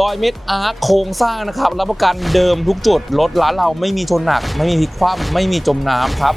รอยเม็ดอาร์คโครงสร้างนะครับรับประกันเดิมทุกจุดรถร้านเราไม่มีชนหนัก ไม่มีพลิกคว่ำไม่มีจมน้ำครับ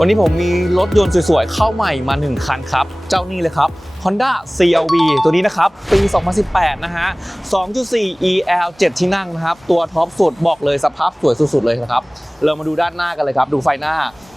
วันนี้ผมมีรถยนต์สวยๆ เข้าใหม่มา 1 คันครับ เจ้านี่เลยครับ Honda CRV ตัวนี้นะครับ ปี 2018 นะฮะ 2.4 EL 7 ที่นั่งนะครับ ตัวท็อปสุดบอกเลยสภาพสวยสุดๆ เลยนะครับ เรามาดูด้านหน้ากันเลยครับ ดูไฟหน้า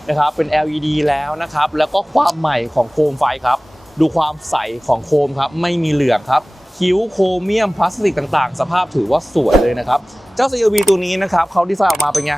นะครับ เป็น LED แล้วนะครับ แล้วก็ความใหม่ของโคมไฟครับ ดูความใสของโคมครับ ไม่มีเหลืองครับคิ้วโครเมียมพลาสติกต่างๆ สภาพถือว่าสวยเลยนะครับ เจ้า CRV ตัวนี้นะครับเขาดีไซน์ออกมาเป็นไง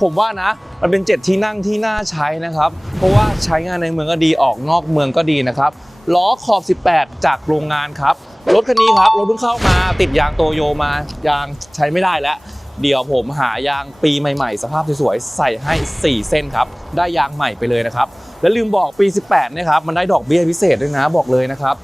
ผมว่านะ มันเป็น 7 ที่นั่งที่น่าใช้นะครับ เพราะว่าใช้งานในเมืองก็ดีออกนอกเมืองก็ดีนะครับล้อขอบ 18 จากโรงงานครับ รถคันนี้ครับรถเพิ่งเข้ามาติดยางโตโยมายางใช้ไม่ได้แล้ว เดี๋ยวผมหายางปีใหม่ๆ สภาพสวยๆใส่ให้ 4 เส้นครับ ได้ยางใหม่ไปเลยนะครับ แล้วลืมบอกปี 18นี่ยครับมันได้ดอกเบี้ยพิเศษด้วยนะบอกเลยนะครับ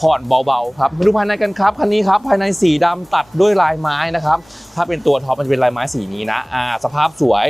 ผ่อนเบาๆครับมาดูภายในกันครับคันนี้ครับภายในสีดำตัดด้วยลายไม้นะครับถ้าเป็นตัวท็อปมันจะเป็นลายไม้สีนี้นะอ่าสภาพสวย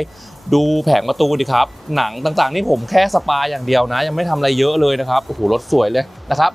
ดูแผงประตูดิครับ หนังต่างๆ นี่ผมแค่สปาอย่างเดียวนะ ยังไม่ทำอะไรเยอะเลยนะครับโอ้โหรถสวยเลยนะครับ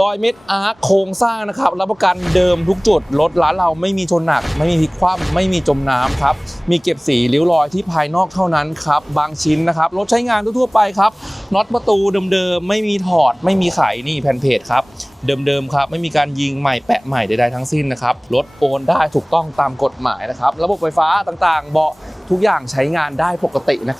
รอยเม็ดอาร์คโครงสร้างนะครับรับประกันเดิมทุกจุดรถร้านเราไม่มีชนหนัก ไม่มีพลิกคว่ำไม่มีจมน้ำครับมีเก็บสีริ้วรอยที่ภายนอกเท่านั้นครับบางชิ้นนะครับรถใช้งานทั่วไปครับ น็อตประตูเดิมๆไม่มีถอดไม่มีไขนี่แผ่นเพจครับ เดิมๆครับ ไม่มีการยิงใหม่แปะใหม่ใดๆทั้งสิ้นนะครับรถโอนได้ถูกต้องตามกฎหมายนะครับ ระบบไฟฟ้าต่างๆ เบาะทุกอย่างใช้งานได้ปกตินะ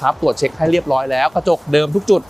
ครับ ตรวจเช็คให้เรียบร้อยแล้ว กระจกเดิมทุกจุด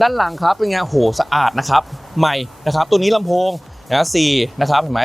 ด้านหลังครับเป็นไงโหสะอาดนะครับ ใหม่นะครับ ตัวนี้ลำโพงนะสี่นะครับเห็นไหม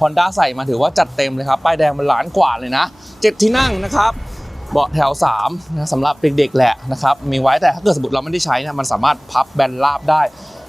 ฮอนด้าใส่มาถือว่าจัดเต็มเลยครับป้ายแดงมันล้านกว่าเลยนะเจ็ดที่นั่งนะครับ เบาะแถว3นะสำหรับเด็กๆแหละนะครับมีไว้แต่ถ้าเกิดสมมติเราไม่ได้ใช้นะมันสามารถพับแบนราบได้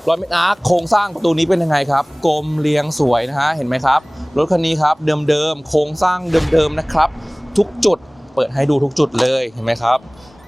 รอยเมตรอาร์คโครงสร้างประตูนี้เป็นยังไงครับกลมเรียงสวยนะฮะเห็นไหมครับรถคันนี้ครับเดิมๆโครงสร้างเดิมๆนะครับ ทุกจุดเปิดให้ดูทุกจุดเลยเห็นไหมครับ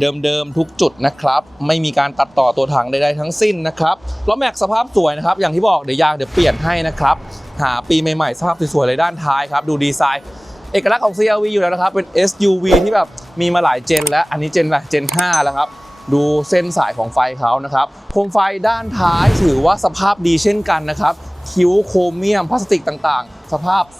เดิมๆทุกจุดนะครับ ไม่มีการตัดต่อตัวถังใดๆทั้งสิ้นนะครับล้อแม็กสภาพสวยนะครับ อย่างที่บอกเดี๋ยวยางเดี๋ยวเปลี่ยนให้นะครับ หาปีใหม่ๆสภาพสวยๆเลยด้านท้ายครับ ดูดีไซน์ เอกลักษณ์ของ CRV อยู่แล้วนะครับ เป็น SUV ที่แบบ มีมาหลายเจนแล้วอันนี้เจนอะไรเจน5แล้วครับดูเส้นสายของไฟเขานะครับโคมไฟด้านท้ายถือว่าสภาพดีเช่นกันนะครับ คิ้วโครเมียมพลาสติกต่างๆ สภาพ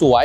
สวย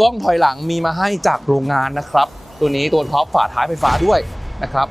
กล้องถอยหลังมีมาให้จากโรงงานนะครับ ตัวนี้ตัวท็อปฝาท้ายไฟฟ้าด้วยนะครับ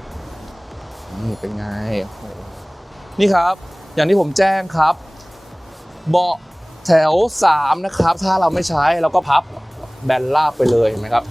นี่เป็นไง นี่ครับ อย่างที่ผมแจ้งครับ เบาะแถว 3 นะครับ ถ้าเราไม่ใช้เราก็พับแบนราบไปเลยเห็นไหมครับ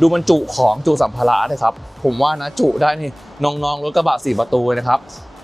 ดูมันจุของจุสัมภาระเลยครับ ผมว่านะจุได้นี่น้องๆรถกระบะสี่ประตูนะครับ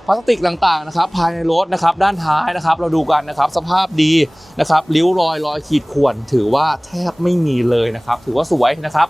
พลาสติกต่างๆนะครับภายในรถนะครับด้านท้ายนะครับ เราดูกันนะครับสภาพดีนะครับริ้วรอยรอยขีดข่วนถือว่าแทบไม่มีเลยนะครับ ถือว่าสวยนะครับ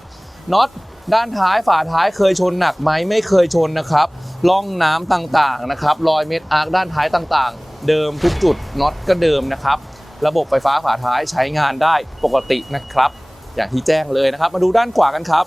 น็อตด้านท้ายฝาท้ายเคยชนหนักไหมไม่เคยชนนะครับร่องน้ำต่างๆนะครับรอยเม็ดอาร์คด้านท้ายต่างๆ เดิมทุกจุดน็อตก็เดิมนะครับ ระบบไฟฟ้าฝาท้ายใช้งานได้ปกตินะครับ อย่างที่แจ้งเลยนะครับ มาดูด้านขวากันครับ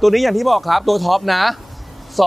ตัวนี้อย่างที่บอกครับตัวท็อปนะ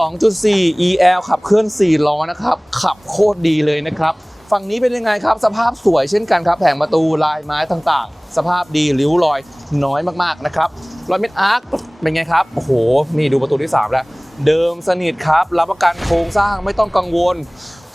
2.4 EL ขับเคลื่อน 4 ล้อนะครับ ขับโคตรดีเลยนะครับ ฝั่งนี้เป็นยังไงครับ สภาพสวยเช่นกันครับ แผงประตูลายไม้ต่างๆ สภาพดีริ้วรอยน้อยมากๆนะครับรอยเม็ดอาร์คเป็นไงครับ โอ้โห นี่ดูประตูที่ 3 แล้ว เดิมสนิทครับ รับประกันโครงสร้างไม่ต้องกังวล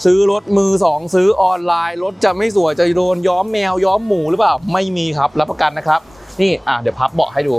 ซื้อรถมือ 2 ซื้อออนไลน์ รถจะไม่สวยจะโดนย้อมแมวย้อมหมูหรือเปล่า ไม่มีครับ รับประกันนะครับ นี่อะเดี๋ยวพับเบาะให้ดู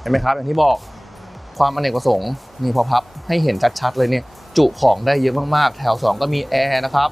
เห็นไหมครับอย่างที่บอกความอเนกประสงค์มีพอพับให้เห็นชัดๆเลยเนี่ยจุของได้เยอะมากๆ แถว 2 ก็มีแอร์นะครับ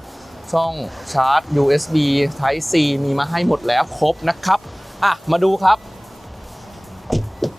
ช่องชาร์จ USB Type C มีมาให้หมดแล้วครบนะครับ อะ มาดูครับ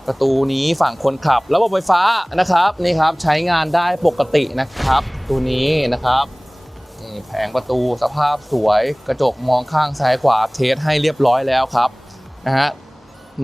ประตูนี้ฝั่งคนขับ ระบบไฟฟ้านะครับนี่ครับใช้งานได้ปกตินะครับ ตัวนี้นะครับนี่แผงประตูสภาพสวยกระจกมองข้างซ้ายขวาเทสให้เรียบร้อยแล้วครับนะฮะ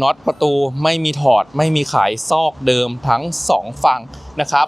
น็อตประตูไม่มีถอดไม่มีขายซอกเดิมทั้ง 2 ฝั่งนะครับ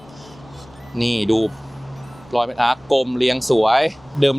นี่ดูรอยเป็นอาร์กกลมเรียงสวย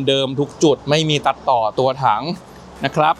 เดิมๆทุกจุดไม่มีตัดต่อตัวถังนะครับ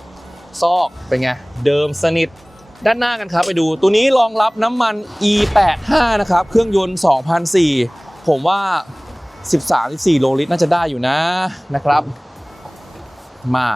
ซอกเป็นไง เดิมสนิทด้านหน้ากันครับไปดู ตัวนี้รองรับน้ำมัน E85 นะครับ เครื่องยนต์ 2004 ผมว่า 13-14 โลลิตรน่าจะได้อยู่นะนะครับ มา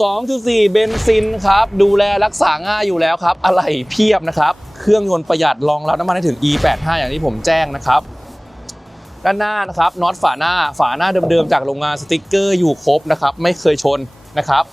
2.4 เบนซินครับ ดูแลรักษาง่ายอยู่แล้วครับ อะไหล่เพียบนะครับ เครื่องยนต์ประหยัดรองรับน้ำมันได้ถึง E85 อย่างที่ผมแจ้งนะครับ ด้านหน้านะครับน็อตฝาหน้าฝาหน้าเดิมๆ จากโรงงานสติกเกอร์อยู่ครบนะครับ ไม่เคยชนนะครับ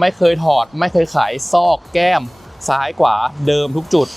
ไม่เคยถอด ไม่เคยขายซอกแก้ม ซ้ายขวาเดิมทุกจุด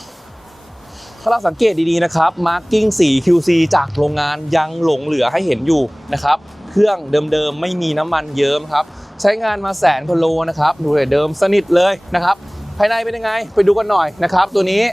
ถ้าเราสังเกตดีๆนะครับมาร์กิ้งสี QC จากโรงงานยังหลงเหลือให้เห็นอยู่นะครับ เครื่องเดิมๆ ไม่มีน้ำมันเยิ้มครับ ใช้งานมาแสนกว่าโลนะครับดูเลยเดิมสนิทเลยนะครับ ภายในเป็นยังไงไปดูกันหน่อยนะครับ ตัวนี้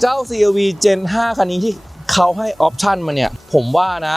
เจ้า CRV Gen 5 คันนี้ที่เขาให้ออปชันมาเนี่ย ผมว่านะ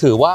ถือว่า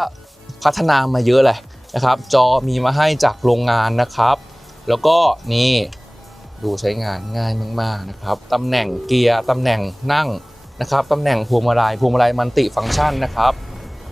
พัฒนามาเยอะเลยนะครับ จอมีมาให้จากโรงงานนะครับ แล้วก็นี่ดูใช้งานง่ายมาก ๆ นะครับ ตำแหน่งเกียร์ ตำแหน่งนั่งนะครับ ตำแหน่งพวงมาลัย พวงมาลัยมันติฟังก์ชันนะครับ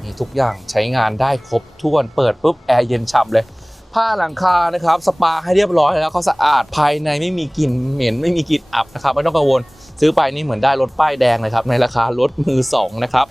มีทุกอย่างใช้งานได้ครบถ้วนเปิดปุ๊บแอร์เย็นฉ่ำเลย ผ้าหลังคานะครับสปาให้เรียบร้อยแล้วเขาสะอาดภายในไม่มีกลิ่นเหม็นไม่มีกลิ่นอับนะครับไม่ต้องกังวลซื้อไปนี่เหมือนได้รถป้ายแดงเลยครับในราคารถมือสองนะครับ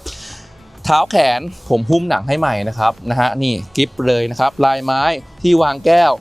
เท้าแขนผมหุ้มหนังให้ใหม่นะครับนะฮะนี่กิฟเลยนะครับลายไม้ที่วางแก้ว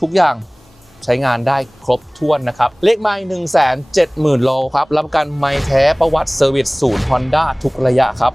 ทุกอย่างใช้งานได้ครบถ้วนนะครับ เลขไม้1 7 0 0 0 0โลครับ รับประกันไม้แท้ประวัติเซอร์วิสศูนย์ Honda ทุกระยะครับ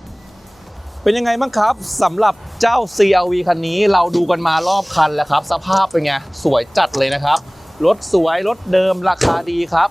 เป็นยังไงบ้างครับสำหรับเจ้า CRV คันนี้เราดูกันมารอบคันแล้วครับ สภาพเป็นไง สวยจัดเลยนะครับ รถสวยรถเดิมราคาดีครับ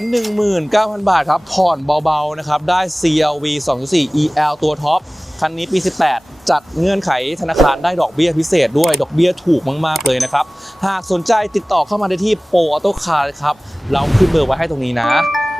619,000 บาทครับ ผ่อนเบาๆนะครับ ได้ CRV 2.4 EL ตัวท็อป คันนี้ปี 18 จัดเงื่อนไขธนาคารได้ดอกเบี้ยพิเศษด้วย ดอกเบี้ยถูกมากๆเลยนะครับ หากสนใจติดต่อเข้ามาได้ที่โปรออโต้คาร์ครับ เราขึ้นเบอร์ไว้ให้ตรงนี้นะ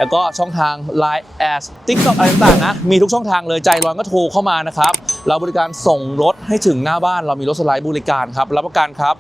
แล้วก็ช่องทาง Line แอสติ๊กต็อกอะไรต่างๆนะ มีทุกช่องทางเลยใจร้อนก็โทรเข้ามานะครับ เราบริการส่งรถให้ถึงหน้าบ้านเรามีรถสไลด์บริการครับ รับประกันครับ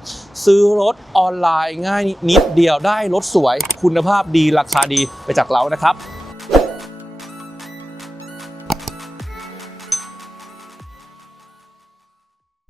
ซื้อรถออนไลน์ง่ายนิดเดียวได้รถสวยคุณภาพดีราคาดีไปจากเรานะครับ